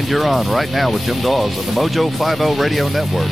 And you're on right now with Jim Dawes on the Mojo 50 Radio Network.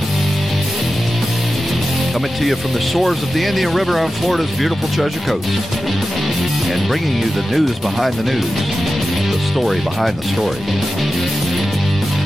Coming to you from the shores of the Indian River on Florida's beautiful Treasure Coast. And bringing you the news behind the news, the story behind the story.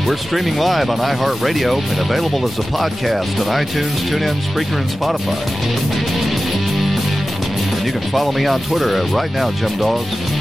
We're streaming live on iHeartRadio and available as a podcast on iTunes, TuneIn, Spreaker, and Spotify. And you can follow me on Twitter at right now Jim Dawes.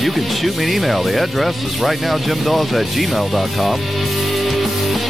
You can shoot me an email. The address is right now Jim Dawes at gmail.com.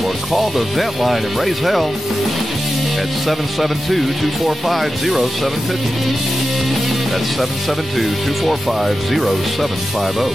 Or call the vent line and raise hell at 772-245-0750. That's 772-245-0750.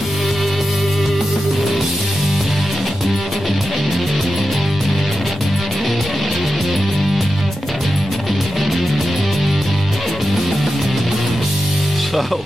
So,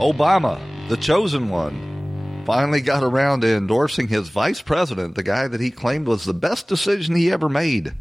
Obama, the chosen one, finally got around to endorsing his vice president, the guy that he claimed was the best decision he ever made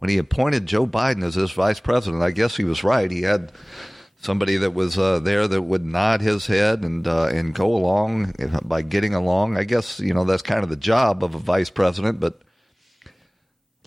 when he appointed Joe Biden as his vice president. I guess he was right. He had somebody that was uh, there that would nod his head and uh, and go along by getting along. I guess you know that's kind of the job of a vice president. But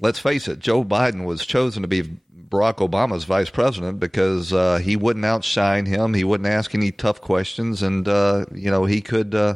let's face it, Joe Biden was chosen to be Barack Obama's vice president because uh, he wouldn't outshine him. He wouldn't ask any tough questions, and uh, you know he could uh,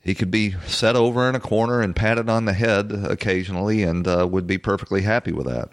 he could be set over in a corner and patted on the head occasionally, and uh, would be perfectly happy with that.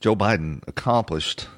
Joe Biden accomplished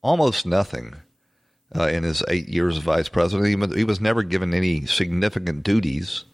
almost nothing uh, in his eight years as vice president. He was, he was, never given any significant duties.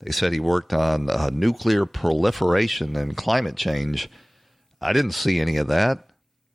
They said he worked on uh, nuclear proliferation and climate change I didn't see any of that.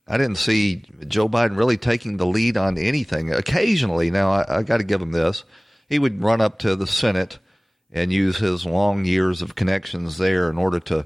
I didn't see Joe Biden really taking the lead on anything. Occasionally, now I, I got to give him this, he would run up to the Senate and use his long years of connections there in order to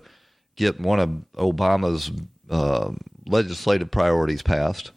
get one of Obama's uh, legislative priorities passed.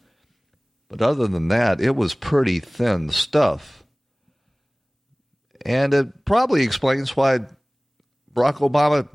But other than that, it was pretty thin stuff. And it probably explains why Barack Obama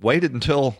waited until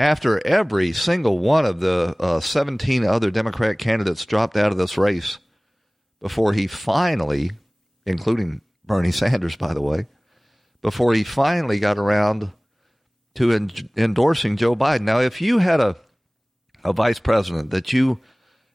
after every single one of the uh, 17 other Democrat candidates dropped out of this race before he finally, including Bernie Sanders, by the way, before he finally got around to en- endorsing Joe Biden. Now, if you had a, a vice president that you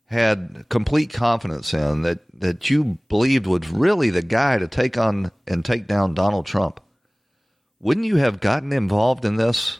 had complete confidence in, that, that you believed was really the guy to take on and take down Donald Trump, wouldn't you have gotten involved in this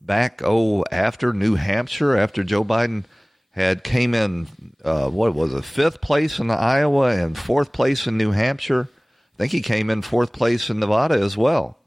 back oh after New Hampshire after Joe Biden had came in uh, what was it fifth place in Iowa and fourth place in New Hampshire. I think he came in fourth place in Nevada as well.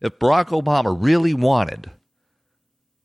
If Barack Obama really wanted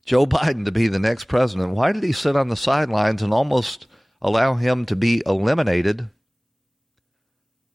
Joe Biden to be the next president, why did he sit on the sidelines and almost allow him to be eliminated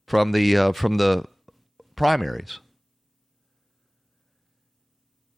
from the uh, from the primaries?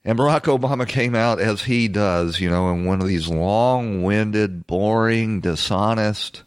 And Barack Obama came out as he does, you know, in one of these long winded, boring, dishonest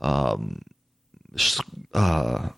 um, uh,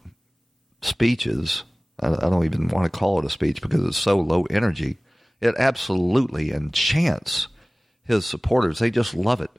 speeches. I, I don't even want to call it a speech because it's so low energy. It absolutely enchants his supporters. They just love it.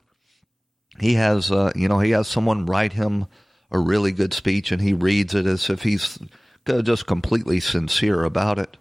He has, uh, you know, he has someone write him a really good speech and he reads it as if he's just completely sincere about it.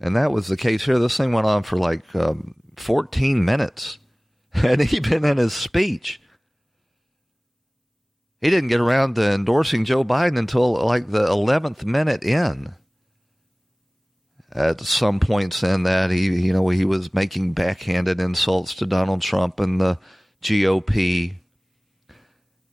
And that was the case here. This thing went on for like um, 14 minutes. And even in his speech, he didn't get around to endorsing Joe Biden until like the 11th minute in. At some points in that, he, you know, he was making backhanded insults to Donald Trump and the GOP.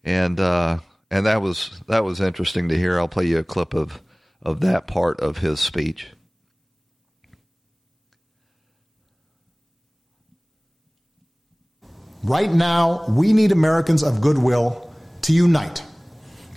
And, uh, and that was, that was interesting to hear. I'll play you a clip of, of that part of his speech. Right now, we need Americans of goodwill to unite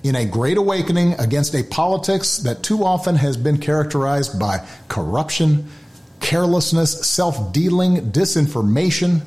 in a great awakening against a politics that too often has been characterized by corruption, carelessness, self dealing, disinformation.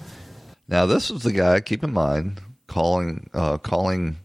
Now, this is the guy, keep in mind, calling, uh, calling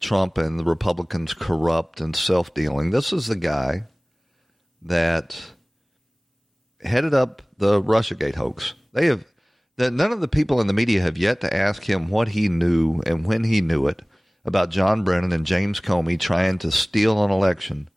Trump and the Republicans corrupt and self dealing. This is the guy that headed up the Russiagate hoax. They have that none of the people in the media have yet to ask him what he knew and when he knew it about John Brennan and James Comey trying to steal an election,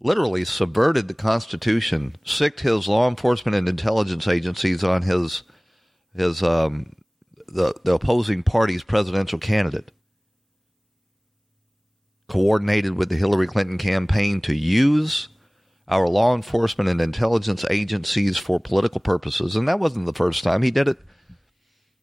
literally subverted the Constitution, sicked his law enforcement and intelligence agencies on his his um, the the opposing party's presidential candidate, coordinated with the Hillary Clinton campaign to use our law enforcement and intelligence agencies for political purposes. And that wasn't the first time. He did it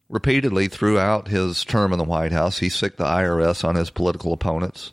repeatedly throughout his term in the White House. He sicked the IRS on his political opponents.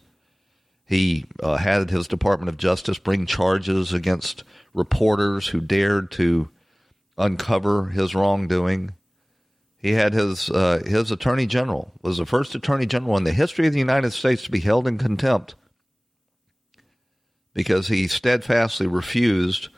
He uh, had his Department of Justice bring charges against reporters who dared to uncover his wrongdoing. He had his uh, his attorney general was the first attorney general in the history of the United States to be held in contempt because he steadfastly refused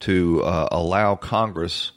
to uh, allow Congress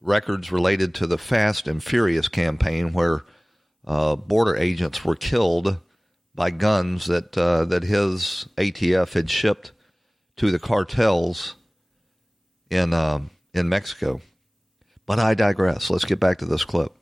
records related to the Fast and Furious campaign, where uh, border agents were killed by guns that uh, that his ATF had shipped to the cartels in um, in Mexico. But I digress. Let's get back to this clip.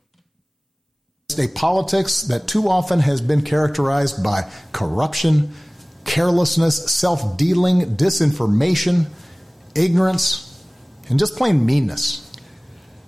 It's A politics that too often has been characterized by corruption, carelessness, self dealing, disinformation, ignorance, and just plain meanness.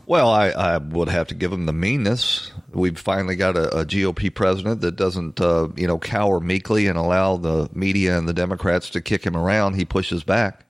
Well, I, I, would have to give him the meanness. We've finally got a, a GOP president that doesn't, uh, you know, cower meekly and allow the media and the Democrats to kick him around. He pushes back.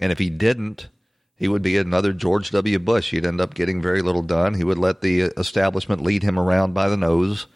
And if he didn't, he would be another George W. Bush. He'd end up getting very little done. He would let the establishment lead him around by the nose.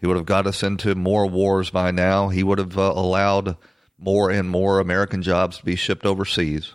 He would have got us into more wars by now. He would have uh, allowed more and more American jobs to be shipped overseas.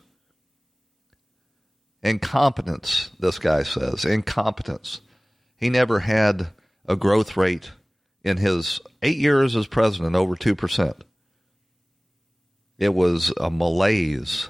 Incompetence, this guy says. Incompetence. He never had a growth rate in his eight years as president over 2%. It was a malaise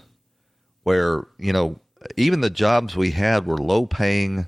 where, you know, even the jobs we had were low paying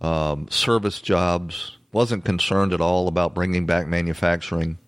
um, service jobs, wasn't concerned at all about bringing back manufacturing.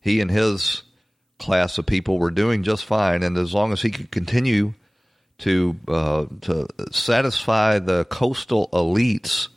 He and his class of people were doing just fine, and as long as he could continue to uh, to satisfy the coastal elites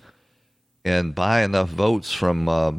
and buy enough votes from uh,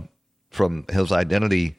from his identity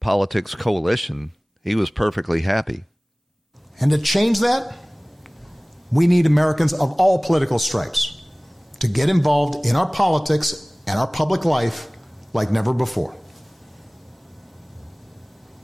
politics coalition, he was perfectly happy. And to change that, we need Americans of all political stripes to get involved in our politics and our public life like never before.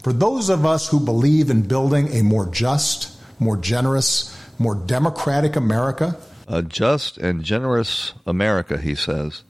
For those of us who believe in building a more just, more generous, more democratic America? A just and generous America, he says.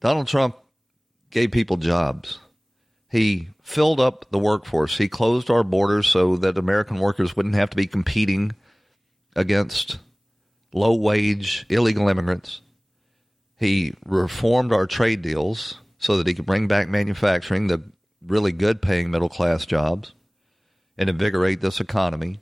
Donald Trump gave people jobs. He filled up the workforce. He closed our borders so that American workers wouldn't have to be competing against low wage illegal immigrants. He reformed our trade deals so that he could bring back manufacturing, the really good paying middle class jobs and invigorate this economy.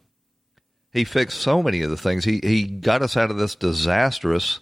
He fixed so many of the things. He he got us out of this disastrous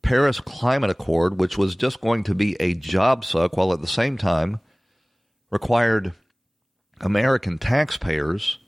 Paris Climate Accord, which was just going to be a job suck, while at the same time required American taxpayers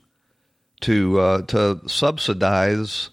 to uh, to subsidize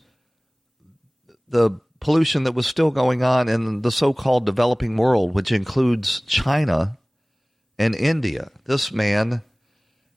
the pollution that was still going on in the so-called developing world, which includes China and India. This man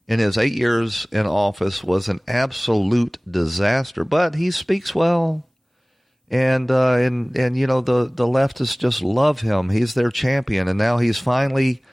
in his eight years in office was an absolute disaster. But he speaks well, and uh, and and you know the the leftists just love him. He's their champion, and now he's finally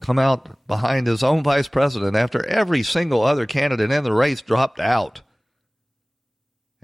come out behind his own vice president after every single other candidate in the race dropped out.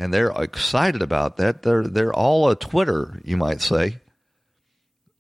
And they're excited about that. They're they're all a Twitter, you might say.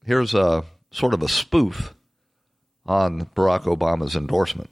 Here's a sort of a spoof on Barack Obama's endorsement.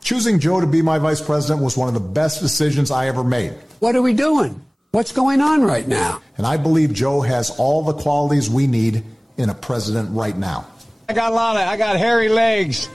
Choosing Joe to be my vice president was one of the best decisions I ever made. What are we doing? What's going on right now? And I believe Joe has all the qualities we need in a president right now. I got a lot of, I got hairy legs.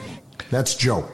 That's Joe.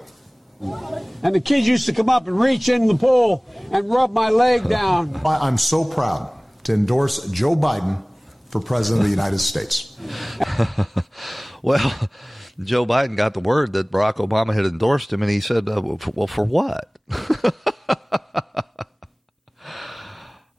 And the kids used to come up and reach in the pool and rub my leg down. I'm so proud to endorse Joe Biden for president of the United States. well, Joe Biden got the word that Barack Obama had endorsed him, and he said, uh, "Well, for what?"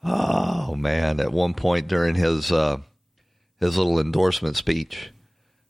oh man! At one point during his uh, his little endorsement speech,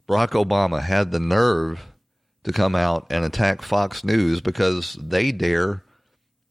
Barack Obama had the nerve to come out and attack Fox News because they dare,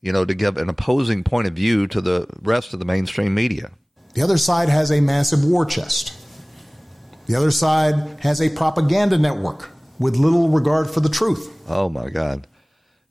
you know, to give an opposing point of view to the rest of the mainstream media. The other side has a massive war chest. The other side has a propaganda network with little regard for the truth. Oh my God!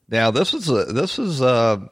Now this is a, this is a,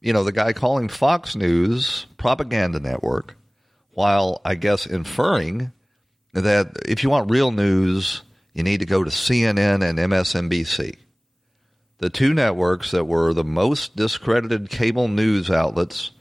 you know the guy calling Fox News propaganda network, while I guess inferring that if you want real news, you need to go to CNN and MSNBC, the two networks that were the most discredited cable news outlets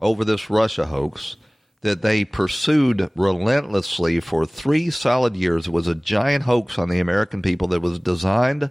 over this Russia hoax that they pursued relentlessly for three solid years. Was a giant hoax on the American people that was designed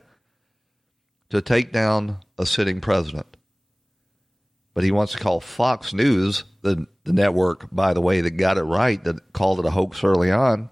to take down a sitting president. But he wants to call Fox News, the, the network, by the way, that got it right, that called it a hoax early on.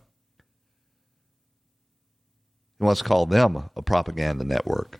He wants to call them a propaganda network.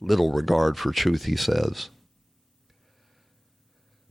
Little regard for truth, he says.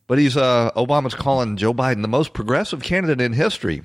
But he's uh, Obama's calling Joe Biden the most progressive candidate in history,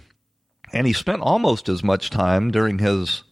and he spent almost as much time during his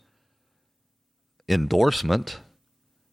endorsement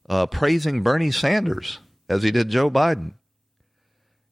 uh, praising Bernie Sanders as he did Joe Biden.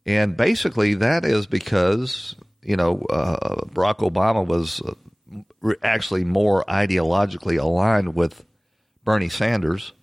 And basically, that is because you know uh, Barack Obama was uh, actually more ideologically aligned with Bernie Sanders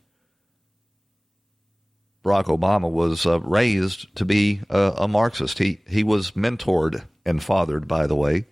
Barack Obama was uh, raised to be a, a, Marxist. He he was mentored and fathered, by the way,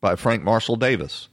by Frank Marshall Davis,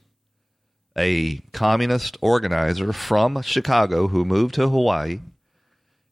a communist organizer from Chicago who moved to Hawaii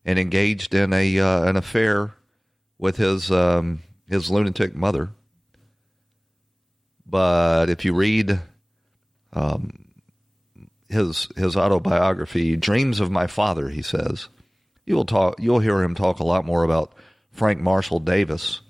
and engaged in a uh, an affair with his um, his lunatic mother. But if you read um, his his autobiography, "Dreams of My Father," he says You'll talk. You'll hear him talk a lot more about Frank Marshall Davis.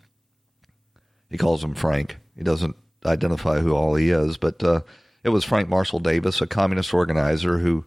He calls him Frank. He doesn't identify who all he is, but uh, it was Frank Marshall Davis, a communist organizer who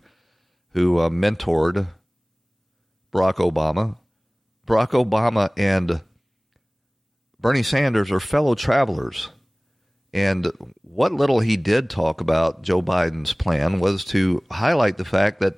who uh, mentored Barack Obama. Barack Obama and Bernie Sanders are fellow travelers. And what little he did talk about Joe Biden's plan was to highlight the fact that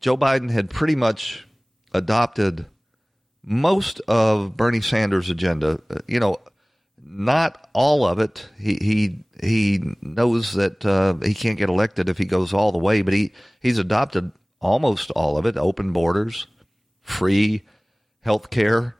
Joe Biden had pretty much adopted most of Bernie Sanders' agenda. Uh, you know, not all of it. He he he knows that uh, he can't get elected if he goes all the way, but he he's adopted almost all of it: open borders, free health care,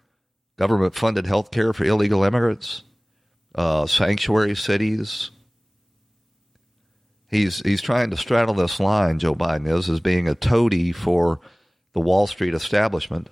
government funded health care for illegal immigrants, uh, sanctuary cities. He's he's trying to straddle this line. Joe Biden is as being a toady for the Wall Street establishment,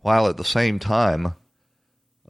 while at the same time,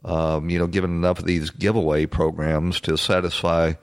um, you know, given enough of these giveaway programs to satisfy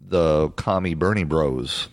the commie Bernie bros.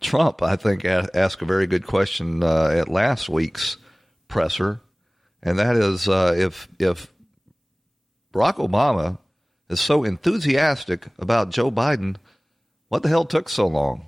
Trump, I think, asked a very good question uh, at last week's presser, and that is uh, if if Barack Obama is so enthusiastic about Joe Biden, what the hell took so long?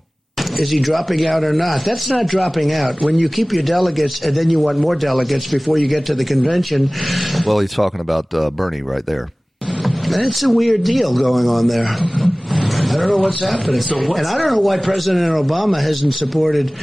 Is he dropping out or not? That's not dropping out. When you keep your delegates and then you want more delegates before you get to the convention. Well, he's talking about uh, Bernie right there. That's a weird deal going on there. I don't know what's happening. So what's and I don't know why President Obama hasn't supported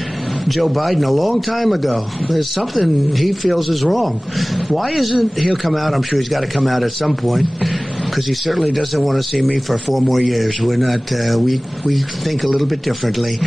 Joe Biden a long time ago. There's something he feels is wrong. Why isn't he'll come out? I'm sure he's got to come out at some point because he certainly doesn't want to see me for four more years. We're not. Uh, we we think a little bit differently.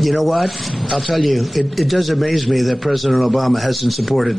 You know what? I'll tell you. It, it does amaze me that President Obama hasn't supported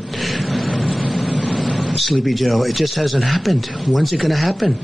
Sleepy Joe. It just hasn't happened. When's it going to happen?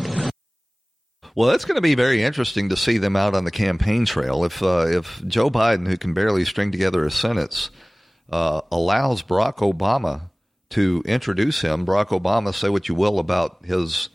Well, it's going to be very interesting to see them out on the campaign trail. If uh, if Joe Biden, who can barely string together a sentence, uh, allows Barack Obama to introduce him, Barack Obama, say what you will about his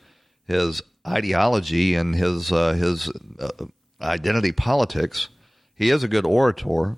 his ideology and his uh, his uh, identity politics. He is a good orator,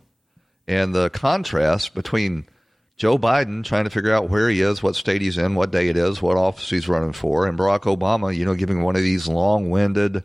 and the contrast between Joe Biden trying to figure out where he is, what state he's in, what day it is, what office he's running for, and Barack Obama, you know, giving one of these long-winded,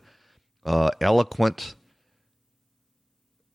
uh, eloquent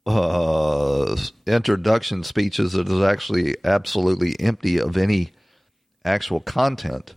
uh, introduction speeches that is actually absolutely empty of any actual content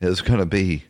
is going to be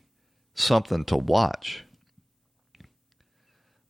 something to watch.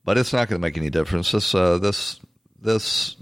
but it's not going to make any difference. This, uh, this, this.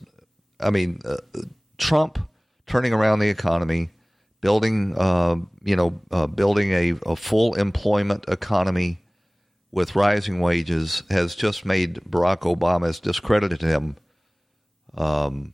I mean, uh, Trump turning around the economy, building, uh, you know, uh, building a, a full employment economy with rising wages has just made Barack Obama has discredited him um,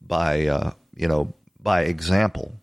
by uh, you know by example.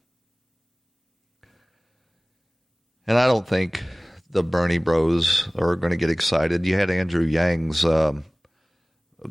And I don't think the Bernie Bros are going to get excited. You had Andrew Yang's um,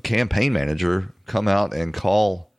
campaign manager come out and call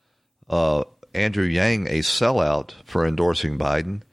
uh, Andrew Yang a sellout for endorsing Biden.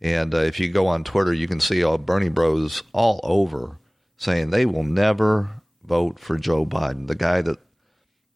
And uh, if you go on Twitter, you can see all Bernie Bros all over saying they will never vote for Joe Biden, the guy that,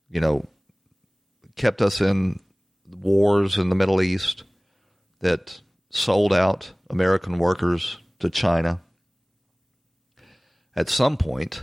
you know, kept us in wars in the Middle East, that sold out American workers to China. At some point,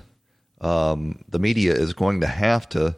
um, the media is going to have to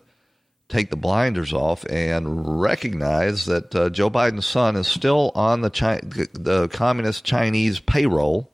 take the blinders off and recognize that uh, Joe Biden's son is still on the Chi- the communist Chinese payroll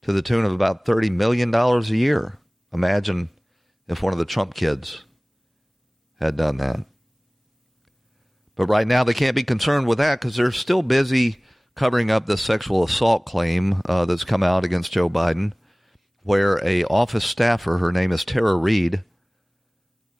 to the tune of about $30 million a year. Imagine if one of the Trump kids had done that. But right now, they can't be concerned with that because they're still busy covering up the sexual assault claim uh, that's come out against Joe Biden, where a office staffer, her name is Tara Reade,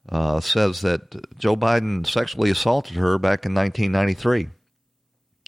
uh, says that Joe Biden sexually assaulted her back in 1993.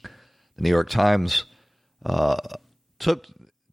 The New York Times uh, took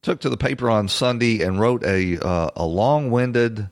took to the paper on Sunday and wrote a uh, a long winded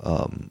um,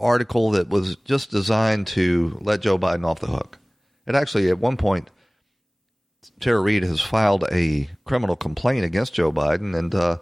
article that was just designed to let Joe Biden off the hook. It actually, at one point, Tara Reade has filed a criminal complaint against Joe Biden, and uh,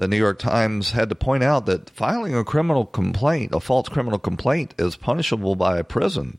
the New York Times had to point out that filing a criminal complaint, a false criminal complaint, is punishable by a prison.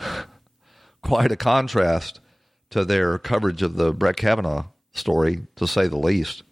Quite a contrast to their coverage of the Brett Kavanaugh story, to say the least.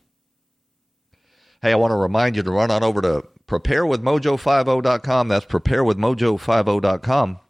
Hey, I want to remind you to run on over to preparewithmojo50.com. That's preparewithmojo50.com.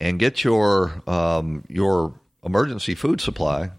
And get your um, your emergency food supply.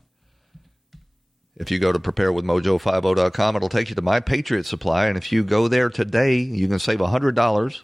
If you go to preparewithmojo50.com, it'll take you to My Patriot Supply. And if you go there today, you can save $100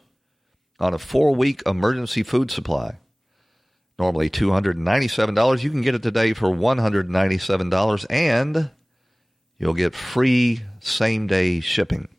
on a four week emergency food supply. Normally $297. You can get it today for $197. And you'll get free same day shipping.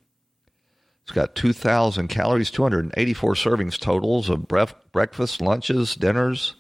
It's got 2,000 calories, 284 servings totals of bref- breakfast, lunches, dinners,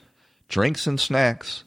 drinks, and snacks.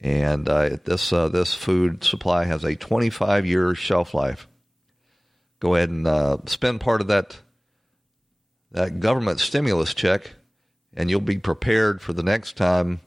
And uh, this uh, this food supply has a 25 year shelf life. Go ahead and uh, spend part of that that government stimulus check, and you'll be prepared for the next time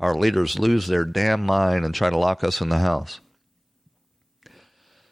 our leaders lose their damn mind and try to lock us in the house.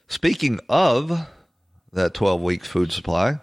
Speaking of that 12 week food supply.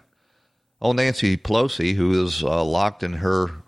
Old Nancy Pelosi, who is uh, locked in her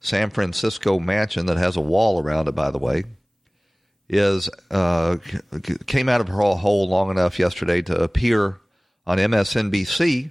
San Francisco mansion that has a wall around it, by the way, is uh, came out of her hole long enough yesterday to appear on MSNBC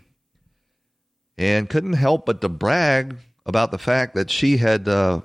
and couldn't help but to brag about the fact that she had uh,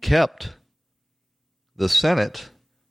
kept the Senate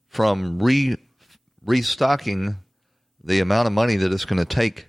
from re- restocking the amount of money that it's going to take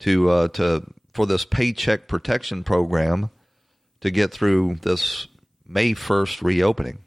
to uh, to for this paycheck protection program to get through this May first reopening.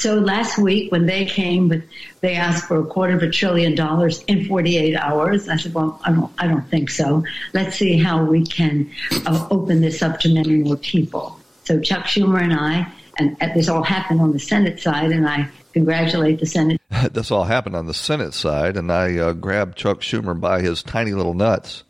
So last week, when they came with, they asked for a quarter of a trillion dollars in 48 hours. I said, "Well, I don't, I don't think so. Let's see how we can uh, open this up to many more people." So Chuck Schumer and I, and this all happened on the Senate side, and I congratulate the Senate. this all happened on the Senate side, and I uh, grabbed Chuck Schumer by his tiny little nuts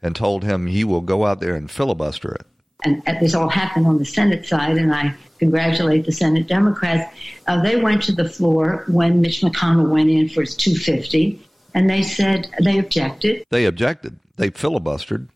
and told him he will go out there and filibuster it. And this all happened on the Senate side, and I congratulate the Senate Democrats. Uh, they went to the floor when Mitch McConnell went in for his 250, and they said they objected. They objected. They filibustered.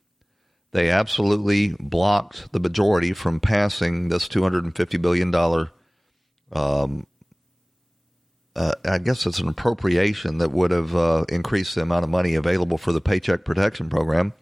They absolutely blocked the majority from passing this $250 billion um, uh, I guess it's an appropriation that would have uh, increased the amount of money available for the Paycheck Protection Program.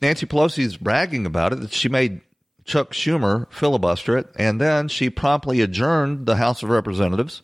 Nancy Pelosi is bragging about it that she made Chuck Schumer filibuster it, and then she promptly adjourned the House of Representatives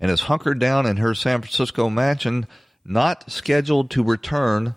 and is hunkered down in her San Francisco mansion, not scheduled to return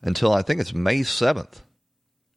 until I think it's May 7th.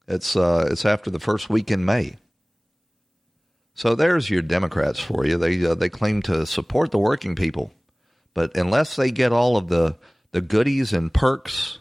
It's, uh, it's after the first week in May. So there's your Democrats for you. They, uh, they claim to support the working people, but unless they get all of the, the goodies and perks,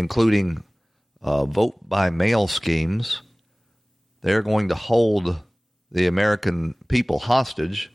including uh, vote by mail schemes, they're going to hold the American people hostage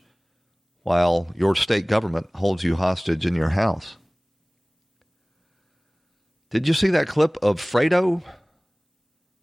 while your state government holds you hostage in your house. Did you see that clip of Fredo,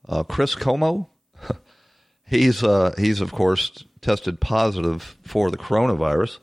uh, Chris Cuomo? he's uh, he's of course tested positive for the coronavirus,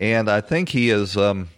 and I think he is. Um,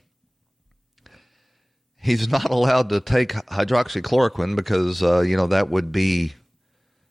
he's not allowed to take hydroxychloroquine because uh, you know that would be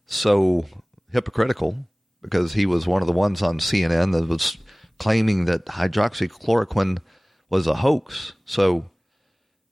so hypocritical because he was one of the ones on CNN that was claiming that hydroxychloroquine was a hoax. So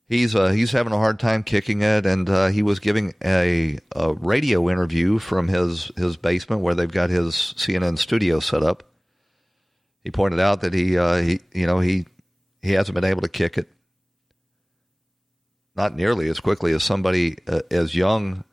he's uh, he's having a hard time kicking it, and uh, he was giving a, a, radio interview from his his basement where they've got his CNN studio set up. He pointed out that he uh, he you know he he hasn't been able to kick it not nearly as quickly as somebody uh, as young.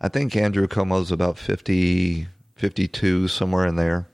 I think Andrew Cuomo's about 50, 52, somewhere in there,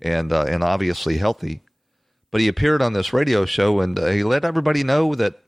and uh, and obviously healthy. But he appeared on this radio show and uh, he let everybody know that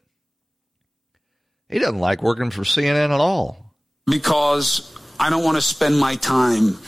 he doesn't like working for CNN at all. Because I don't want to spend my time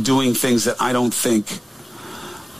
doing things that I don't think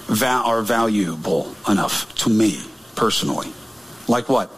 va- are valuable enough to me personally. Like what?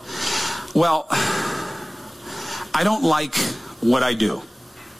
Well, I don't like what I do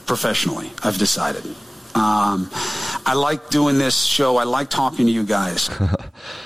professionally, I've decided. Um, I like doing this show. I like talking to you guys.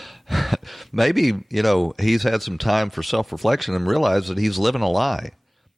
Maybe, you know, he's had some time for self reflection and realized that he's living a lie,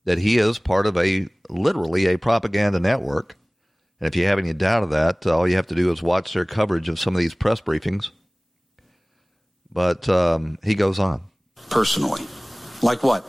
that he is part of a literally a propaganda network. And if you have any doubt of that, all you have to do is watch their coverage of some of these press briefings. But um, he goes on. Personally. Like what?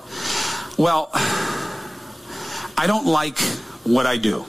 Well, I don't like what I do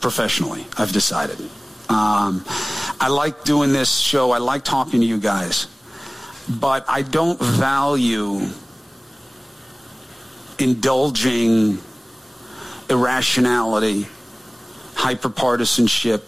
professionally, I've decided. Um, I like doing this show. I like talking to you guys. But I don't value indulging irrationality, hyperpartisanship.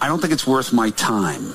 I don't think it's worth my time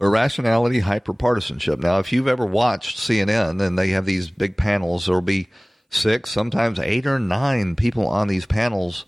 irrationality, hyperpartisanship. Now, if you've ever watched CNN and they have these big panels, there'll be six, sometimes eight or nine people on these panels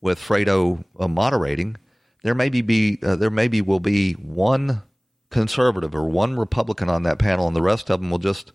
with Fredo uh, moderating. There maybe be uh, there maybe will be one conservative or one Republican on that panel, and the rest of them will just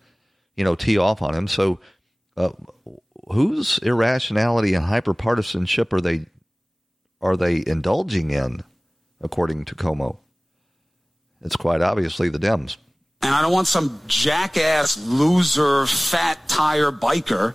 you know tee off on him. So, uh, whose irrationality and hyperpartisanship are they are they indulging in, according to Cuomo? It's quite obviously the Dems. And I don't want some jackass, loser, fat tire biker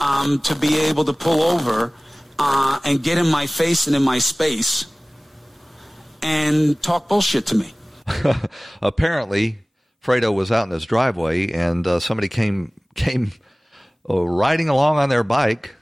um, to be able to pull over uh, and get in my face and in my space and talk bullshit to me. Apparently, Fredo was out in his driveway, and uh, somebody came came uh, riding along on their bike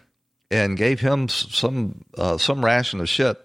and gave him some uh, some ration of shit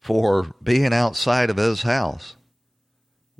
for being outside of his house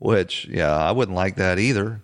which, yeah, I wouldn't like that either.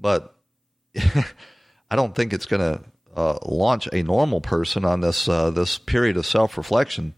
But I don't think it's going to uh, launch a normal person on this uh, this period of self reflection.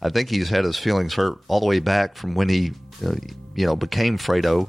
I think he's had his feelings hurt all the way back from when he, uh, you know, became Fredo.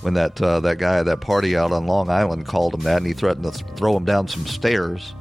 When that uh, that guy at that party out on Long Island called him that, and he threatened to throw him down some stairs.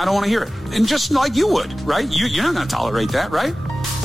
I don't want to hear it, and just like you would, right? You, you're not going to tolerate that, right?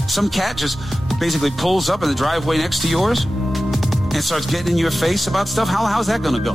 Some cat just basically pulls up in the driveway next to yours and starts getting in your face about stuff, how, how's that going to go?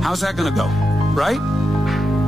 How's that going to go? Right?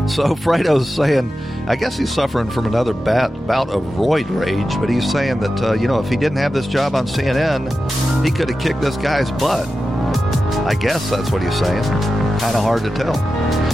So Fredo's saying, I guess he's suffering from another bat, bout of roid rage, but he's saying that, uh, you know, if he didn't have this job on CNN, he could have kicked this guy's butt. I guess that's what he's saying. Kind of hard to tell.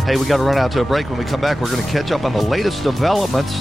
Hey, we got to run out to a break. When we come back, we're going to catch up on the latest developments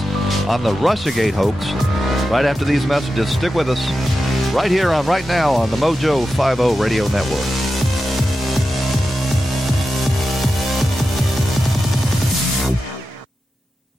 on the Russiagate hoax right after these messages. Stick with us right here on Right Now on the Mojo 50 Radio Network.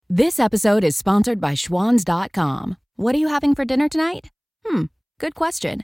This episode is sponsored by Schwans.com. What are you having for dinner tonight? Hmm, good question.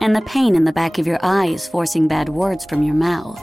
and the pain in the back of your eye is forcing bad words from your mouth,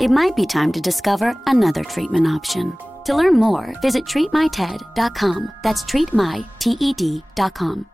it might be time to discover another treatment option. To learn more, visit treatmyted.com. That's treatmyted.com.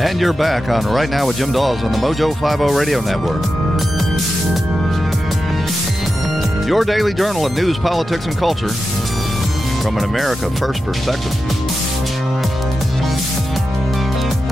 And you're back on Right Now with Jim Dawes on the Mojo 50 Radio Network. Your daily journal of news, politics, and culture from an America First perspective.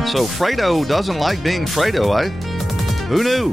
So Fredo doesn't like being Fredo. I who knew?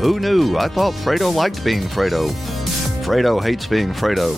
Who knew? I thought Fredo liked being Fredo. Fredo hates being Fredo.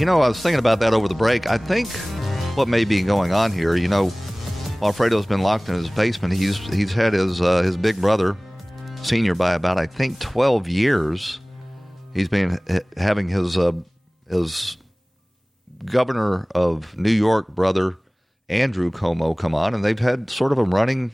You know, I was thinking about that over the break. I think what may be going on here, you know, while Fredo's been locked in his basement, he's he's had his uh, his big brother, senior by about I think twelve years. He's been having his uh, his governor of New York brother Andrew Cuomo come on, and they've had sort of a running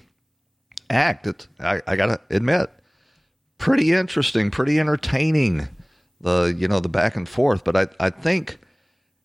act. It, I, I got to admit, pretty interesting, pretty entertaining. The you know the back and forth, but I I think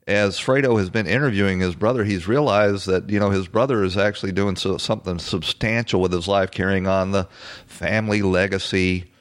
as Fredo has been interviewing his brother, he's realized that you know his brother is actually doing so, something substantial with his life, carrying on the family legacy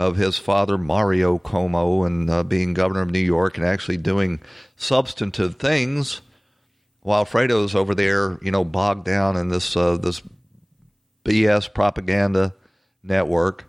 of his father Mario Cuomo and uh, being governor of New York and actually doing substantive things, while Fredo's over there, you know, bogged down in this uh, this BS propaganda network,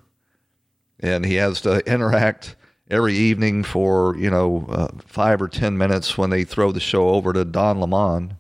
and he has to interact every evening for you know uh, five or ten minutes when they throw the show over to Don Lemon,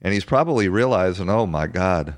and he's probably realizing, oh my God,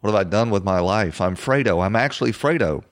what have I done with my life? I'm Fredo. I'm actually Fredo.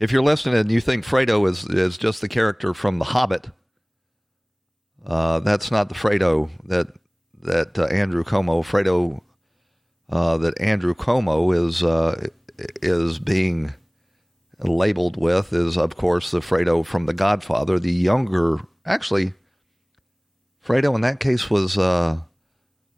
If you're listening and you think Fredo is is just the character from The Hobbit, uh, that's not the Fredo that that uh, Andrew Cuomo Fredo uh, that Andrew Cuomo is uh, is being labeled with is, of course, the Fredo from The Godfather. The younger, actually, Fredo in that case was uh,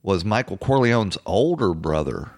was Michael Corleone's older brother,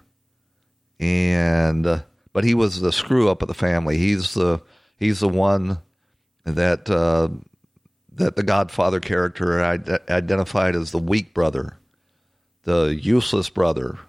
and uh, but he was the screw up of the family. He's the he's the one that uh, that the Godfather character identified as the weak brother, the useless brother,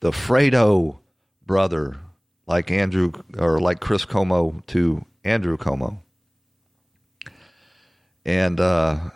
the Fredo brother like Andrew or like Chris Cuomo to Andrew Cuomo, And uh,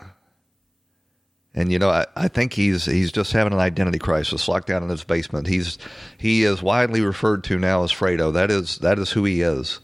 and you know, I, I think he's he's just having an identity crisis, locked down in his basement. He's he is widely referred to now as Fredo. That is that is who he is.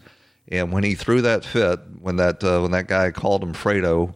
And when he threw that fit, when that uh, when that guy called him Fredo,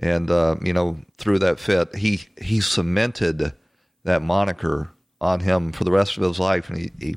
and uh, you know threw that fit, he he cemented that moniker on him for the rest of his life, and he, he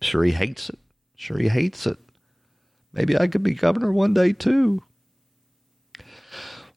sure he hates it. Sure, he hates it. Maybe I could be governor one day too.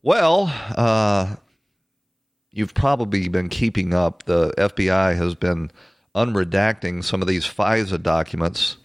Well, uh, you've probably been keeping up. The FBI has been unredacting some of these FISA documents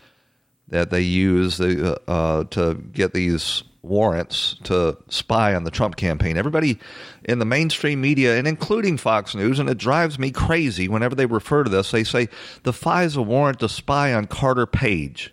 that they use uh, uh, to get these warrants to spy on the Trump campaign. Everybody in the mainstream media, and including Fox News, and it drives me crazy whenever they refer to this, they say the FISA warrant to spy on Carter Page.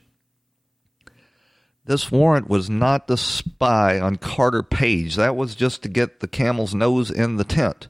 This warrant was not to spy on Carter Page. That was just to get the camel's nose in the tent.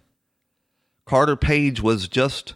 Carter Page was just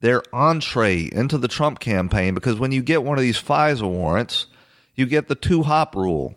their entree into the Trump campaign because when you get one of these FISA warrants, you get the two hop rule.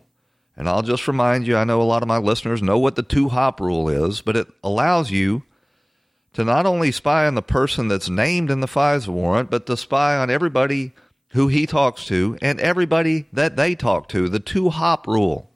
And I'll just remind you I know a lot of my listeners know what the two hop rule is, but it allows you to not only spy on the person that's named in the FISA warrant, but to spy on everybody who he talks to and everybody that they talk to, the two hop rule.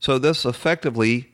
So this effectively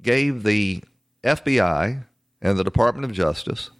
gave the FBI and the Department of Justice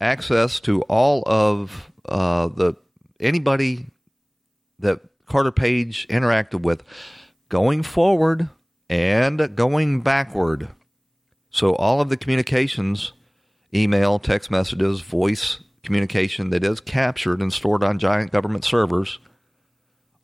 access to all of uh, the anybody that Carter Page interacted with. going forward and going backward. So all of the communications, email, text messages, voice communication that is captured and stored on giant government servers,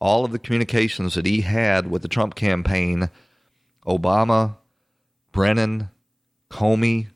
all of the communications that he had with the Trump campaign, Obama, Brennan, Comey,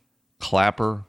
Clapper,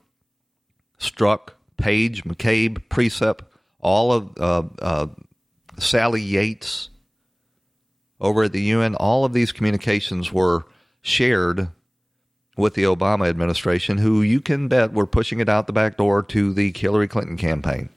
Strzok, Page, McCabe, Priestap, all of uh, uh, Sally Yates over at the UN, all of these communications were shared with the Obama administration, who you can bet were pushing it out the back door to the Hillary Clinton campaign.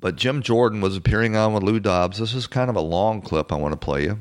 But Jim Jordan was appearing on with Lou Dobbs. This is kind of a long clip I want to play you.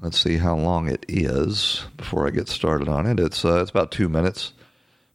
Let's see how long it is before I get started on it. It's uh, it's about two minutes,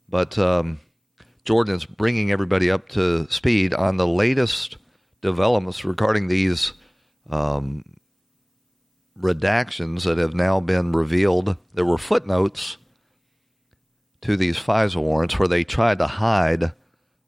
but um, Jordan is bringing everybody up to speed on the latest developments regarding these um, redactions that have now been revealed. There were footnotes to these FISA warrants where they tried to hide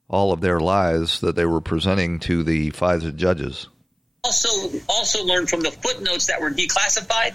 all of their lies that they were presenting to the FISA judges. Also, also learned from the footnotes that were declassified.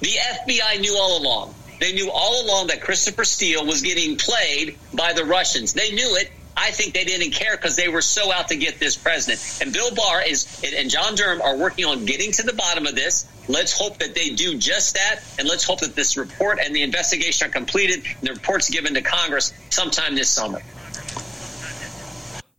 The FBI knew all along. They knew all along that Christopher Steele was getting played by the Russians. They knew it. I think they didn't care because they were so out to get this president. And Bill Barr is and John Durham are working on getting to the bottom of this. Let's hope that they do just that, and let's hope that this report and the investigation are completed and the report's given to Congress sometime this summer.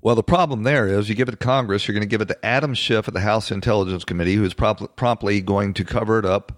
Well, the problem there is you give it to Congress, you're going to give it to Adam Schiff at the House Intelligence Committee, who's prompt, promptly going to cover it up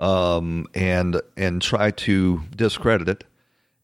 um, and and try to discredit it.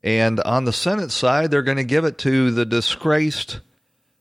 And on the Senate side, they're going to give it to the disgraced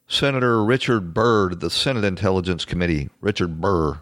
Senator Richard Burr, the Senate Intelligence Committee, Richard Burr,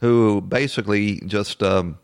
who basically just um,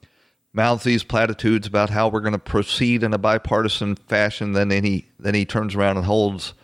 mouths these platitudes about how we're going to proceed in a bipartisan fashion. Then he then he turns around and holds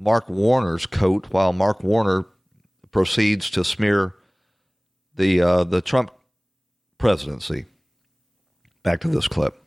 Mark Warner's coat while Mark Warner proceeds to smear the uh, the Trump presidency. Back to this clip.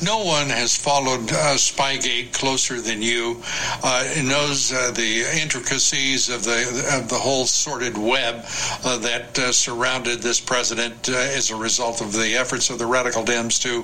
No one has followed uh, Spygate closer than you. Uh, knows uh, the intricacies of the of the whole sordid web uh, that uh, surrounded this president uh, as a result of the efforts of the radical Dems to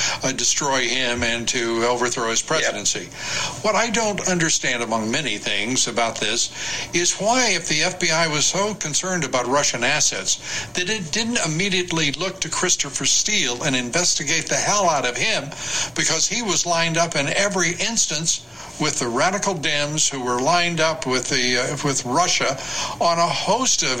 destroy him and to overthrow his presidency. Yep. What I don't understand, among many things about this, is why, if the FBI was so concerned about Russian assets, that it didn't immediately look to Christopher Steele and investigate the hell out of him because he was lined up in every instance with the radical Dems who were lined up with the uh, with Russia on a host of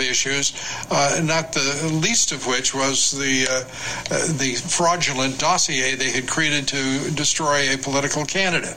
issues, uh, not the least of which was the uh, uh the fraudulent dossier they had created to destroy a political candidate.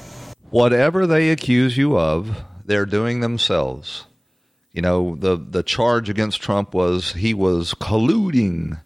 Whatever they accuse you of, they're doing themselves. You know, the the charge against Trump was he was colluding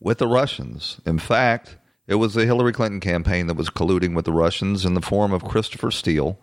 with the Russians. In fact, it was the Hillary Clinton campaign that was colluding with the Russians in the form of Christopher Steele,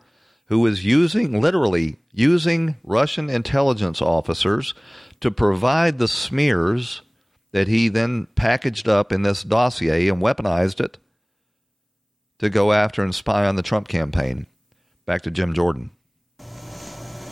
who was using, literally, using Russian intelligence officers to provide the smears that he then packaged up in this dossier and weaponized it to go after and spy on the Trump campaign. Back to Jim Jordan.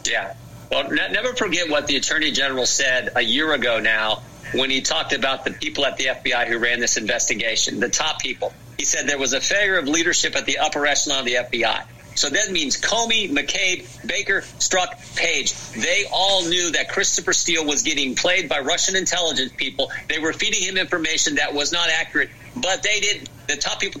Yeah. Well, never forget what the Attorney General said a year ago now when he talked about the people at the FBI who ran this investigation, the top people. He said there was a failure of leadership at the upper echelon of the FBI. So that means Comey, McCabe, Baker, Strzok, Page. They all knew that Christopher Steele was getting played by Russian intelligence people. They were feeding him information that was not accurate, but they didn't. The top people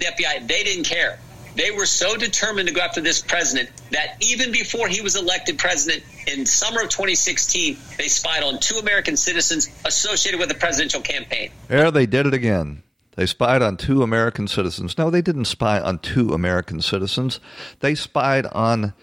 at the FBI, they didn't care. They were so determined to go after this president that even before he was elected president in summer of 2016, they spied on two American citizens associated with the presidential campaign. There, they did it again. They spied on two American citizens. No, they didn't spy on two American citizens. They spied on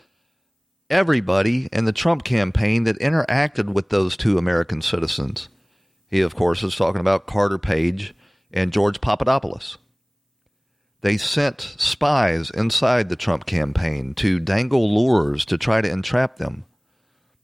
everybody in the Trump campaign that interacted with those two American citizens. He, of course, is talking about Carter Page and George Papadopoulos. They sent spies inside the Trump campaign to dangle lures to try to entrap them.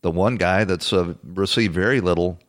The one guy that's uh, received very little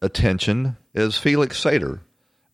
attention is Felix Sater,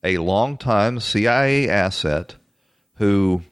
a longtime CIA asset who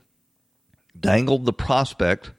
dangled the prospect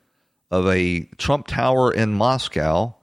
of a Trump Tower in Moscow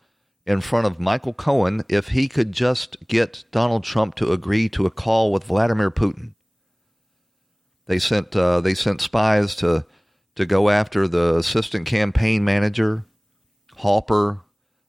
in front of Michael Cohen if he could just get Donald Trump to agree to a call with Vladimir Putin. They sent uh, they sent spies to to go after the assistant campaign manager, Halper.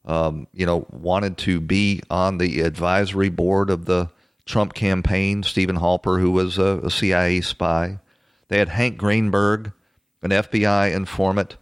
Um, you know, wanted to be on the advisory board of the Trump campaign. Stephen Halper, who was a, a CIA spy. They had Hank Greenberg, an FBI informant,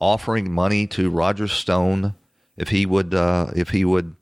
offering money to Roger Stone if he would uh, if he would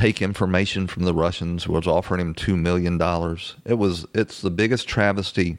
take information from the Russians. Was offering him two million dollars. It was it's the biggest travesty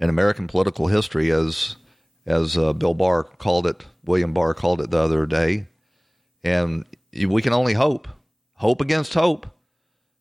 in American political history, as as uh, Bill Barr called it, William Barr called it the other day, and we can only hope, hope against hope,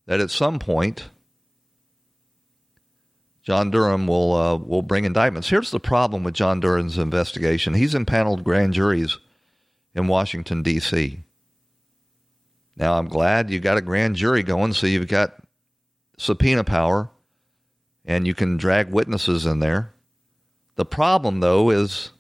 that at some point John Durham will uh, will bring indictments. Here's the problem with John Durham's investigation: he's impaneled grand juries in Washington D.C. Now I'm glad you got a grand jury going, so you've got subpoena power, and you can drag witnesses in there. The problem, though, is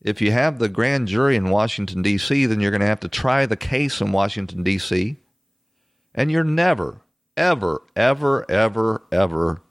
if you have the grand jury in Washington D.C., then you're going to have to try the case in Washington D.C., and you're never, ever, ever, ever, ever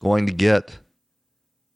going to get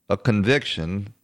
a conviction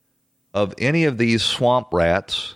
of any of these swamp rats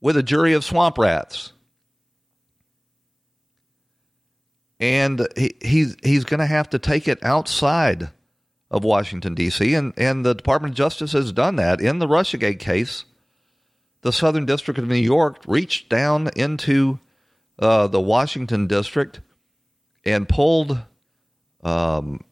with a jury of swamp rats. And he, he's, he's going to have to take it outside of Washington, D.C., and, and the Department of Justice has done that. In the Russiagate case, the Southern District of New York reached down into uh, the Washington District and pulled um,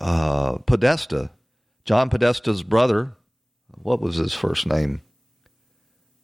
uh, Podesta, John Podesta's brother, what was his first name?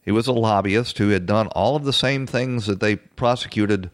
He was a lobbyist who had done all of the same things that they prosecuted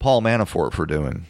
Paul Manafort for doing.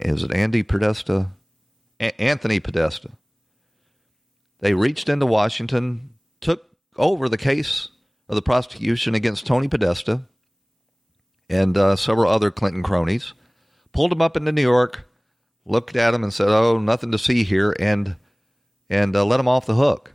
Is it Andy Podesta? A- Anthony Podesta. They reached into Washington, took over the case of the prosecution against Tony Podesta and uh, several other Clinton cronies, pulled him up into New York, looked at him and said, "Oh, nothing to see here," and and uh, let him off the hook.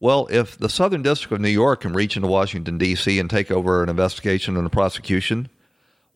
Well, if the Southern District of New York can reach into Washington D.C. and take over an investigation and a prosecution,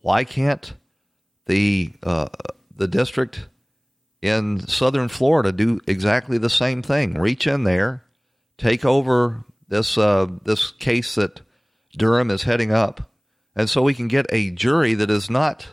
why can't the uh, the district in Southern Florida do exactly the same thing? Reach in there, take over this uh, this case that Durham is heading up, and so we can get a jury that is not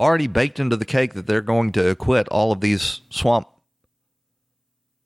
already baked into the cake that they're going to acquit all of these swamp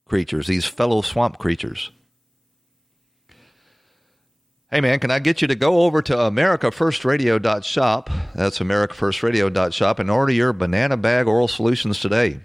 creatures, these fellow swamp creatures. Hey man, can I get you to go over to americafirstradio.shop? That's americafirstradio.shop and order your banana bag oral solutions today.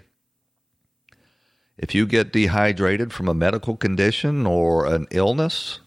If you get dehydrated from a medical condition or an illness,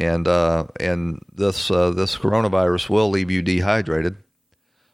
and uh, and this uh, this coronavirus will leave you dehydrated,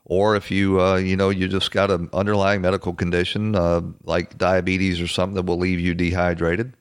or if you uh, you know you just got an underlying medical condition uh, like diabetes or something that will leave you dehydrated,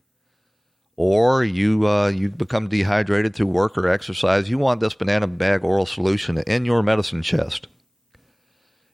or you uh, you become dehydrated through work or exercise, you want this banana bag oral solution in your medicine chest.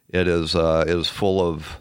It is uh, it is full of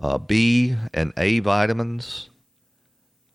uh, B and A vitamins.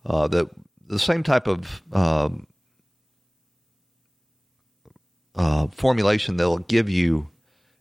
Uh, that the same type of um, formulation that will give you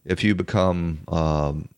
if you become um,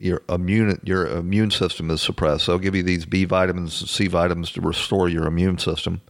your immune your immune system is suppressed. They'll give you these B vitamins, and C vitamins to restore your immune system.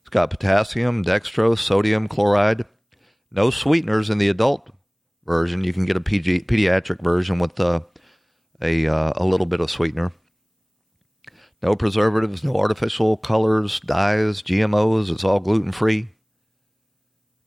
It's got potassium, dextrose, sodium chloride. No sweeteners in the adult version. You can get a PG, pediatric version with uh, a uh, a little bit of sweetener. No preservatives, no artificial colors, dyes, GMOs. It's all gluten free.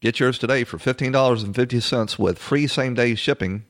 Get yours today for $15.50 with free same day shipping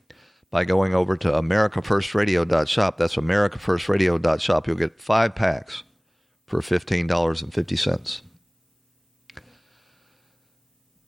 by going over to americafirstradio.shop. That's americafirstradio.shop. You'll get five packs for $15.50.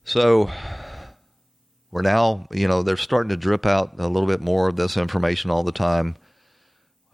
So we're now, you know, they're starting to drip out a little bit more of this information all the time.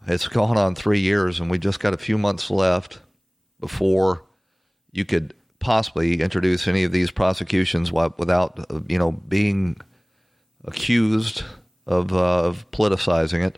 It's gone on three years, and we just got a few months left before you could possibly introduce any of these prosecutions without, you know, being accused of, uh, of politicizing it.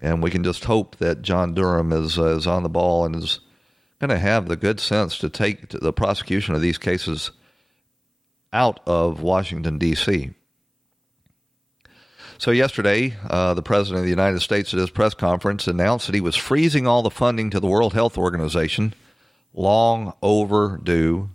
And we can just hope that John Durham is, uh, is on the ball and is going to have the good sense to take the prosecution of these cases out of Washington, D.C. So, yesterday, uh, the President of the United States at his press conference announced that he was freezing all the funding to the World Health Organization. Long overdue.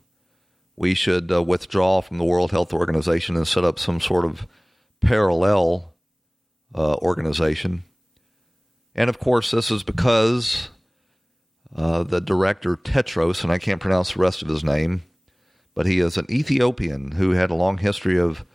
We should uh, withdraw from the World Health Organization and set up some sort of parallel uh, organization. And of course, this is because uh, the director Tedros, and I can't pronounce the rest of his name, but he is an Ethiopian who had a long history of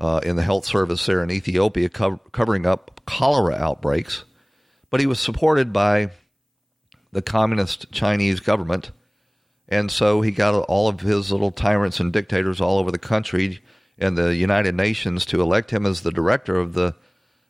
uh, in the health service there in Ethiopia co- covering up cholera outbreaks. But he was supported by the communist Chinese government. And so he got all of his little tyrants and dictators all over the country and the United Nations to elect him as the director of the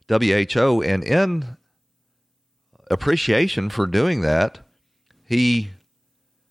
WHO. And in appreciation for doing that, he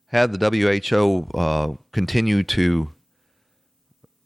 had the WHO uh, continue to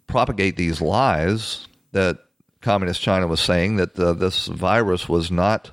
propagate these lies that communist China was saying that uh, this virus was not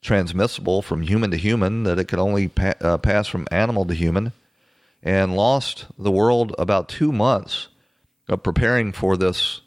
transmissible from human to human, that it could only pa- uh, pass from animal to human, and lost the world about two months of preparing for this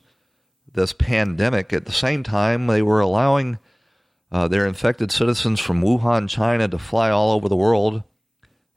this pandemic. At the same time, they were allowing uh, their infected citizens from Wuhan, China, to fly all over the world.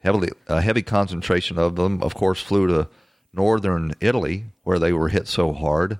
Heavily, a heavy concentration of them, of course, flew to northern Italy, where they were hit so hard.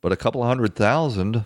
But a couple hundred thousand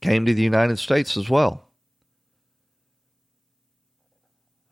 came to the United States as well.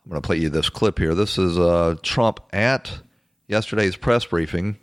I'm going to play you this clip here. This is uh, Trump at yesterday's press briefing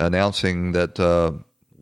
announcing that uh,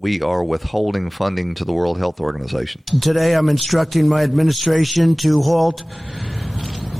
we are withholding funding to the World Health Organization. Today, I'm instructing my administration to halt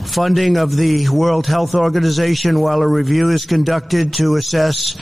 funding of the World Health Organization while a review is conducted to assess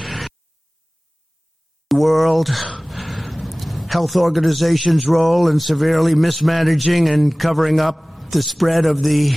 the World Health Organization's role in severely mismanaging and covering up the spread of the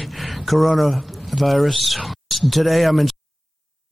coronavirus. Today, I'm in.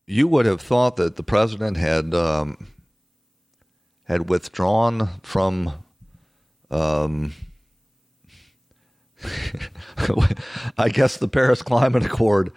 You would have thought that the president had um, had withdrawn from um, I guess the Paris Climate Accord.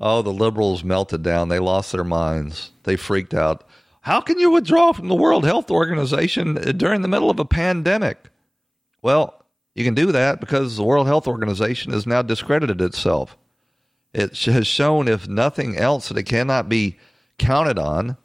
Oh, the liberals melted down. They lost their minds. They freaked out. How can you withdraw from the World Health Organization during the middle of a pandemic? Well, you can do that because the World Health Organization has now discredited itself. It has shown, if nothing else, that it cannot be counted on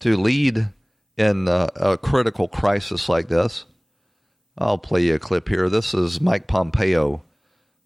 to lead in a, a critical crisis like this. I'll play you a clip here. This is Mike Pompeo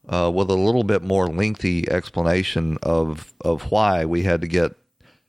uh, with a little bit more lengthy explanation of of why we had to get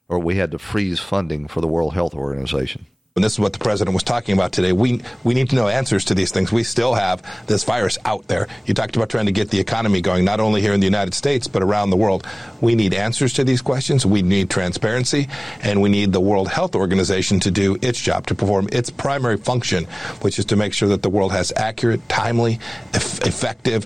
or we had to freeze funding for the World Health Organization and this is what the president was talking about today. We we need to know answers to these things. We still have this virus out there. You talked about trying to get the economy going, not only here in the United States but around the world. We need answers to these questions. We need transparency, and we need the World Health Organization to do its job to perform its primary function, which is to make sure that the world has accurate, timely, eff- effective,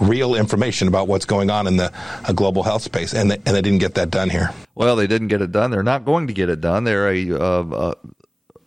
real information about what's going on in the uh, global health space. And they, and they didn't get that done here. Well, they didn't get it done. They're not going to get it done. They're a uh, uh,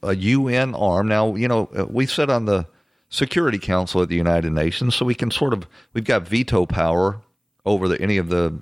a UN arm. Now, you know, uh, we sit on the Security Council of the United Nations, so we can sort of we've got veto power over the, any of the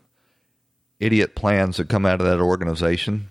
idiot plans that come out of that organization.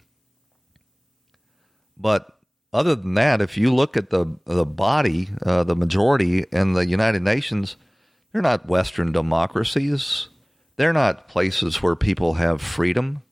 But other than that, if you look at the the body, uh, the majority in the United Nations, they're not Western democracies. They're not places where people have freedom.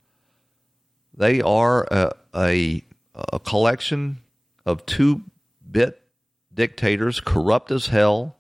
They are a, a, a collection of two bit dictators, corrupt as hell,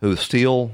who steal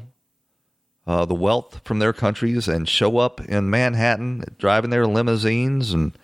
uh, the wealth from their countries and show up in Manhattan driving their limousines and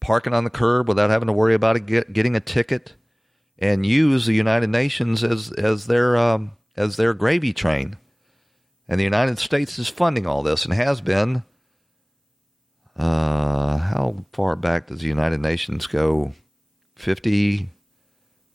parking on the curb without having to worry about it, get, getting a ticket, and use the United Nations as as their um, as their gravy train. And the United States is funding all this and has been. Uh, how far back does the United Nations go? 50,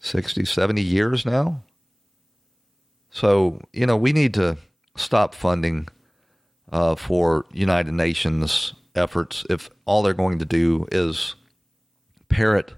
60, 70 years now. So, you know, we need to stop funding uh, for United Nations efforts if all they're going to do is parrot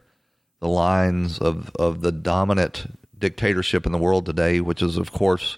the lines of, of the dominant dictatorship in the world today, which is, of course,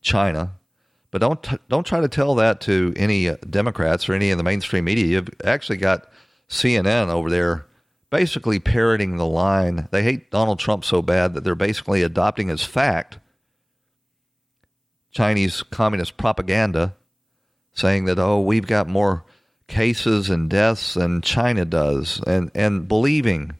China. But don't t- don't try to tell that to any uh, Democrats or any of the mainstream media. You've actually got CNN over there basically parroting the line. They hate Donald Trump so bad that they're basically adopting as fact Chinese communist propaganda, saying that oh we've got more cases and deaths than China does, and and believing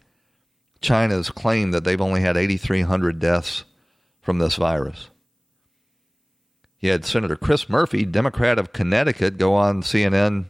China's claim that they've only had 8,300 deaths from this virus. He had Senator Chris Murphy, Democrat of Connecticut, go on CNN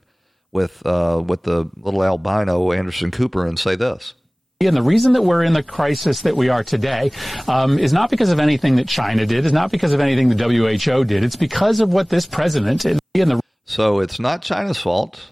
with uh, with the little albino Anderson Cooper and say this. And the reason that we're in the crisis that we are today um, is not because of anything that China did, is not because of anything the WHO did. It's because of what this president and the so it's not China's fault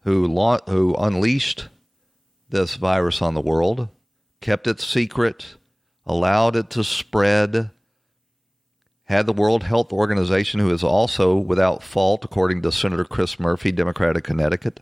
who la- who unleashed this virus on the world, kept it secret, allowed it to spread, had the World Health Organization, who is also without fault, according to Senator Chris Murphy, Democrat of Connecticut,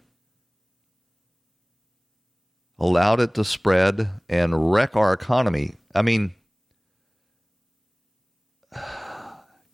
allowed it to spread and wreck our economy. I mean,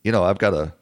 you know, I've got a,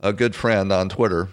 a good friend on Twitter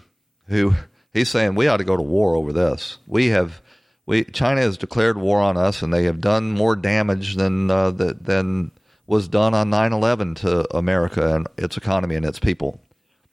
who he's saying we ought to go to war over this. We have we China has declared war on us, and they have done more damage than uh, the, than was done on 9 11 to America and its economy and its people.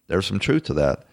There's some truth to that.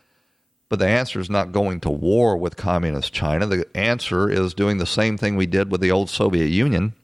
But the answer is not going to war with communist China. The answer is doing the same thing we did with the old Soviet Union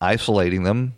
isolating them,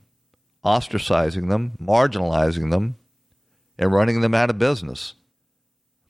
ostracizing them, marginalizing them, and running them out of business.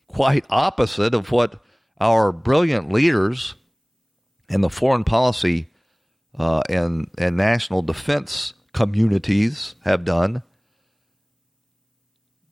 Quite opposite of what our brilliant leaders and the foreign policy uh, and, and national defense communities have done,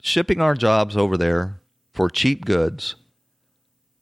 shipping our jobs over there for cheap goods,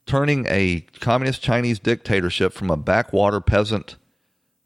turning a communist Chinese dictatorship from a backwater peasant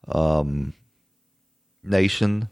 um, nation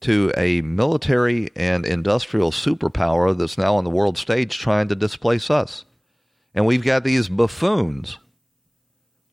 to a military and industrial superpower that's now on the world stage trying to displace us. And we've got these buffoons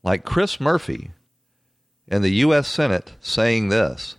like Chris Murphy in the U.S. Senate saying this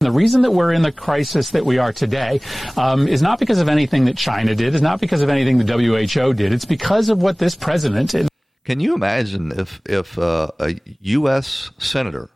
the reason that we're in the crisis that we are today um, is not because of anything that China did, is not because of anything the WHO did. It's because of what this president. Can you imagine if if uh, a U.S. senator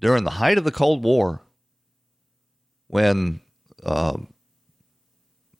during the height of the Cold War, when um,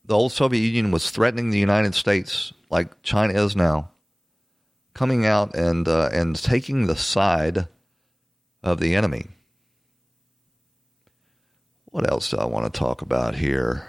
the old Soviet Union was threatening the United States like China is now, coming out and uh, and taking the side of the enemy? What else do I want to talk about here?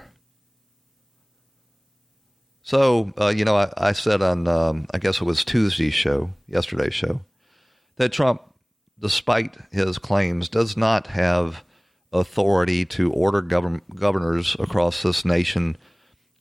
So, uh, you know, I, I said on, um, I guess it was Tuesday's show, yesterday's show, that Trump, despite his claims, does not have authority to order govern- governors across this nation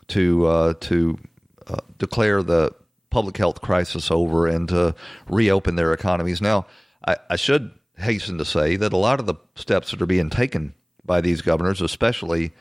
to uh, to uh, declare the public health crisis over and to reopen their economies. Now, I, I should hasten to say that a lot of the steps that are being taken by these governors, especially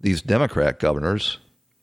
these Democrat governors.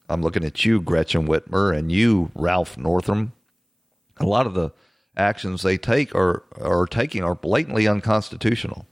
I'm looking at you, Gretchen Whitmer, and you, Ralph Northam. A lot of the actions they take are are taking are blatantly unconstitutional.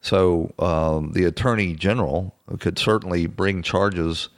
So um, the attorney general could certainly bring charges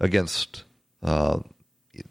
against uh,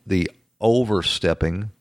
the overstepping.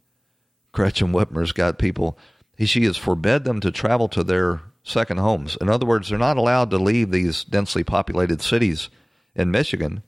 Gretchen Whitmer's got people. He, she has forbid them to travel to their second homes. In other words, they're not allowed to leave these densely populated cities in Michigan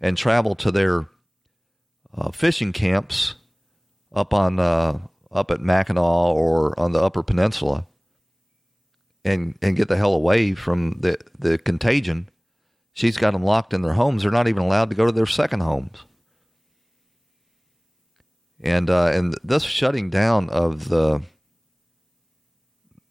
and travel to their uh, fishing camps up on uh, up at Mackinac or on the Upper Peninsula and and get the hell away from the the contagion. She's got them locked in their homes. They're not even allowed to go to their second homes. And uh, and this shutting down of the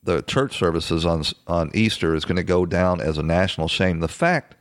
the church services on on Easter is going to go down as a national shame. The fact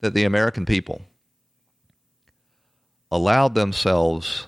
that the American people allowed themselves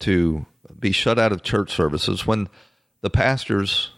to be shut out of church services when the pastors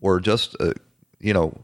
were just, uh, you know,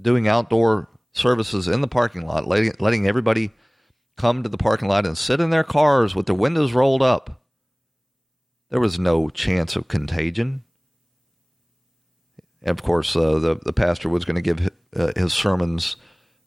doing outdoor services in the parking lot, letting, letting everybody come to the parking lot and sit in their cars with their windows rolled up. There was no chance of contagion. And of course, uh, the the pastor was going to give his, uh, his sermons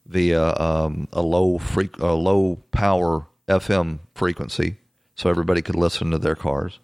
via um, a low freak, a low power FM frequency so everybody could listen to their cars.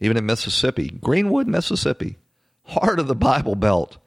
Even in Mississippi, Greenwood, Mississippi, heart of the Bible Belt,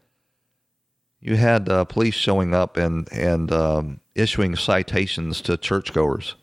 you had uh, police showing up and and um, issuing citations to churchgoers.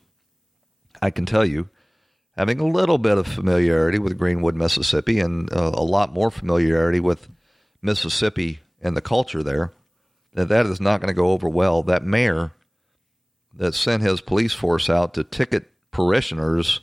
I can tell you, having a little bit of familiarity with Greenwood, Mississippi, and uh, a lot more familiarity with Mississippi and the culture there, that that is not going to go over well. That mayor that sent his police force out to ticket parishioners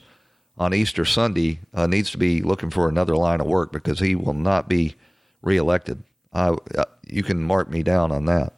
on Easter Sunday uh, needs to be looking for another line of work because he will not be reelected. Uh, you can mark me down on that.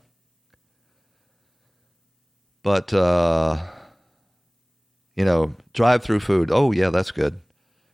But uh, you know, drive-through food. Oh yeah, that's good.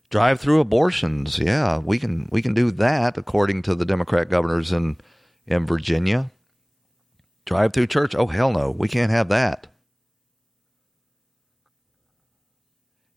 Drive-through abortions. Yeah, we can we can do that according to the Democrat governors in in Virginia. Drive-through church. Oh hell no, we can't have that.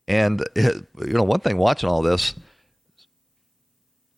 And it, you know, one thing watching all this,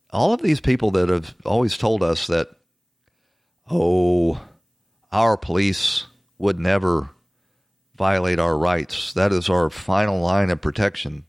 all of these people that have always told us that, oh, our police would never violate our rights. That is our final line of protection.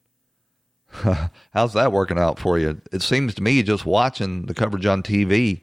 How's that working out for you? It seems to me, just watching the coverage on TV,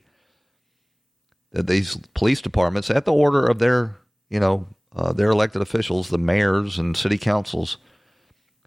that these police departments, at the order of their, you know, uh, their elected officials, the mayors and city councils,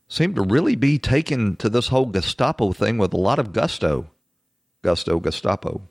seem to really be taken to this whole Gestapo thing with a lot of gusto. Gusto, Gestapo.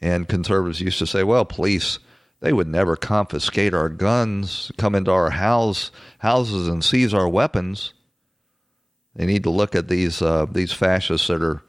And conservatives used to say, well, police, they would never confiscate our guns, come into our house, houses and seize our weapons. They need to look at these uh, these fascists that are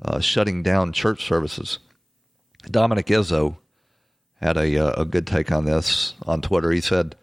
uh, shutting down church services. Dominic Izzo had a, uh, a good take on this on Twitter. He said,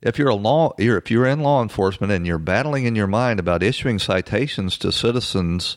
if you're a law, if you're in law enforcement and you're battling in your mind about issuing citations to citizens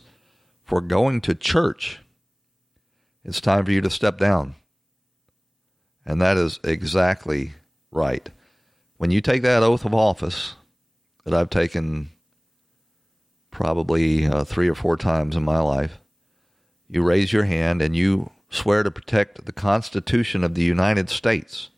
for going to church, it's time for you to step down. And that is exactly right. When you take that oath of office that I've taken probably uh, three or four times in my life, you raise your hand and you swear to protect the Constitution of the United States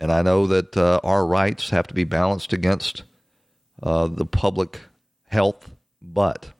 and I know that uh, our rights have to be balanced against uh, the public health, but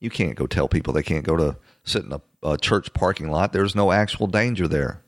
you can't go tell people they can't go to sit in a, a church parking lot. There's no actual danger there.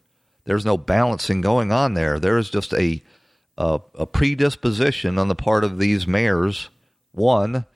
There's no balancing going on there. There is just a, a, a predisposition on the part of these mayors, one,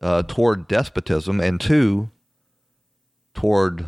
uh, toward despotism, and two, toward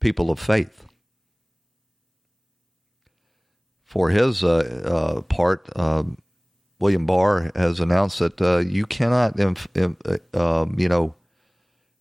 people of faith for his uh, uh, part, um, William Barr has announced that uh, you cannot, inf- um, you know,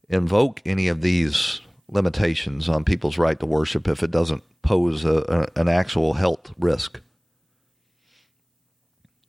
invoke any of these limitations on people's right to worship if it doesn't pose a, a, an actual health risk.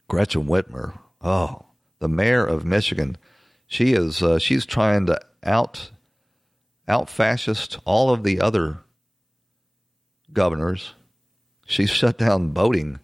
Gretchen Whitmer, oh, the mayor of Michigan, she is uh, she's trying to out out fascist all of the other governors She's shut down boating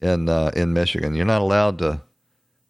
in uh, in Michigan. You're not allowed to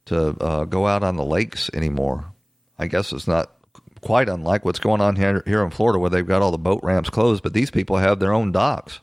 to uh, go out on the lakes anymore. I guess it's not quite unlike what's going on here here in Florida, where they've got all the boat ramps closed, but these people have their own docks.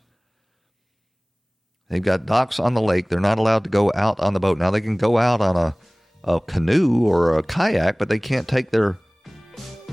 They've got docks on the lake. They're not allowed to go out on the boat. Now they can go out on a, a canoe or a kayak, but they can't take their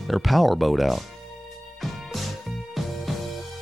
their power boat out.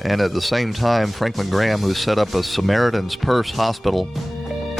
And at the same time, Franklin Graham, who set up a Samaritan's Purse hospital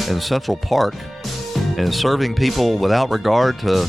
in Central Park and is serving people without regard to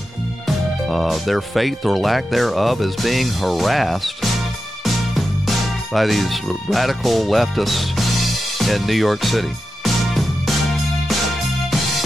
uh, their faith or lack thereof, is being harassed by these radical leftists in New York City.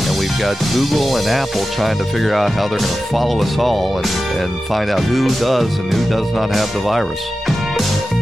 And we've got Google and Apple trying to figure out how they're going to follow us all and, and find out who does and who does not have the virus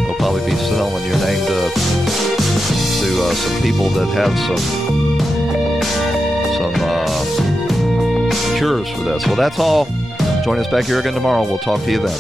They'll probably be selling your name to to uh, some people that have some some uh, cures for this. Well, that's all. Join us back here again tomorrow. We'll talk to you then.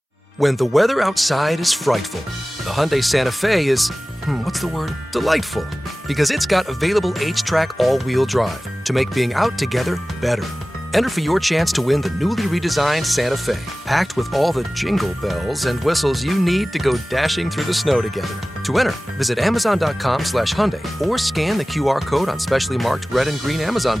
When the weather outside is frightful, the Hyundai Santa Fe is hmm, what's the word? Delightful, because it's got available HTRAC all-wheel drive to make being out together better. Enter for your chance to win the newly redesigned Santa Fe, packed with all the jingle bells and whistles you need to go dashing through the snow together. To enter, visit Amazon.com slash Hyundai or scan the QR code on specially marked red and green Amazon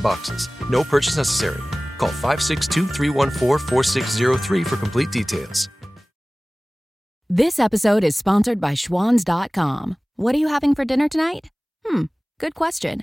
boxes. No purchase necessary. Call 562 314 4603 for complete details. This episode is sponsored by Schwans.com. What are you having for dinner tonight? Hmm, good question.